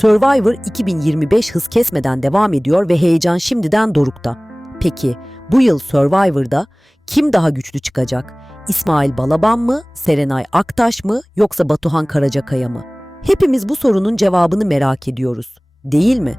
Survivor 2025 hız kesmeden devam ediyor ve heyecan şimdiden dorukta. Peki bu yıl Survivor'da kim daha güçlü çıkacak? İsmail Balaban mı, Serenay Aktaş mı yoksa Batuhan Karacakaya mı? Hepimiz bu sorunun cevabını merak ediyoruz. Değil mi?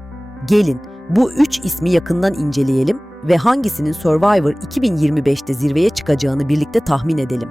Gelin bu üç ismi yakından inceleyelim ve hangisinin Survivor 2025'te zirveye çıkacağını birlikte tahmin edelim.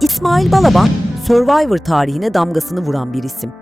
İsmail Balaban, Survivor tarihine damgasını vuran bir isim.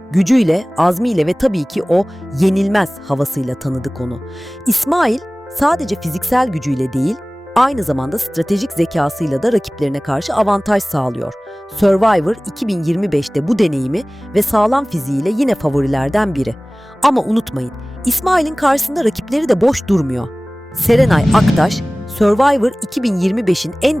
Gücüyle, azmiyle ve tabii ki o yenilmez havasıyla tanıdık onu. İsmail sadece fiziksel gücüyle değil, aynı zamanda stratejik zekasıyla da rakiplerine karşı avantaj sağlıyor. Survivor 2025'te bu deneyimi ve sağlam fiziğiyle yine favorilerden biri. Ama unutmayın, İsmail'in karşısında rakipleri de boş durmuyor. Serenay Aktaş, Survivor 2025'in en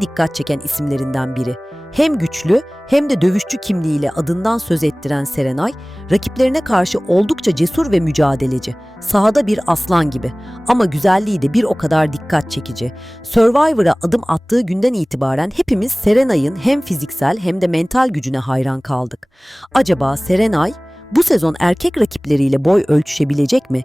dikkat çeken isimlerinden biri. Hem güçlü hem de dövüşçü kimliğiyle adından söz ettiren Serenay, rakiplerine karşı oldukça cesur ve mücadeleci. Sahada bir aslan gibi ama güzelliği de bir o kadar dikkat çekici. Survivor'a adım attığı günden itibaren hepimiz Serenay'ın hem fiziksel hem de mental gücüne hayran kaldık. Acaba Serenay bu sezon erkek rakipleriyle boy ölçüşebilecek mi?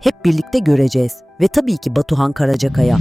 Hep birlikte göreceğiz. Ve tabii ki Batuhan Karacakaya.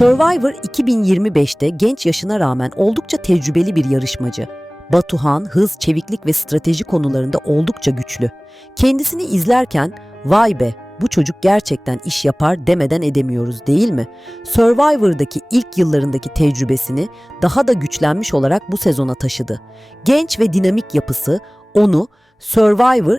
Survivor 2025'te genç yaşına rağmen oldukça tecrübeli bir yarışmacı. Batuhan hız, çeviklik ve strateji konularında oldukça güçlü. Kendisini izlerken vay be bu çocuk gerçekten iş yapar demeden edemiyoruz değil mi? Survivor'daki ilk yıllarındaki tecrübesini daha da güçlenmiş olarak bu sezona taşıdı. Genç ve dinamik yapısı onu Survivor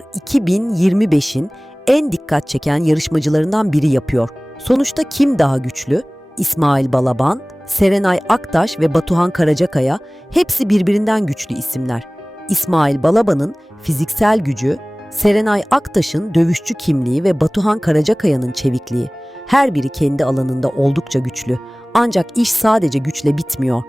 2025'in en dikkat çeken yarışmacılarından biri yapıyor. Sonuçta kim daha güçlü? İsmail Balaban, Serenay Aktaş ve Batuhan Karacakaya hepsi birbirinden güçlü isimler. İsmail Balaban'ın fiziksel gücü, Serenay Aktaş'ın dövüşçü kimliği ve Batuhan Karacakaya'nın çevikliği. Her biri kendi alanında oldukça güçlü. Ancak iş sadece güçle bitmiyor.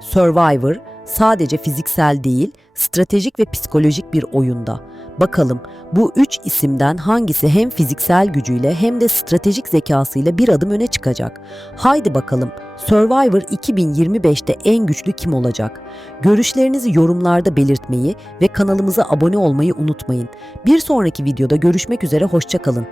Survivor sadece fiziksel değil, stratejik ve psikolojik bir oyunda. Bakalım bu üç isimden hangisi hem fiziksel gücüyle hem de stratejik zekasıyla bir adım öne çıkacak? Haydi bakalım Survivor 2025'te en güçlü kim olacak? Görüşlerinizi yorumlarda belirtmeyi ve kanalımıza abone olmayı unutmayın. Bir sonraki videoda görüşmek üzere hoşçakalın.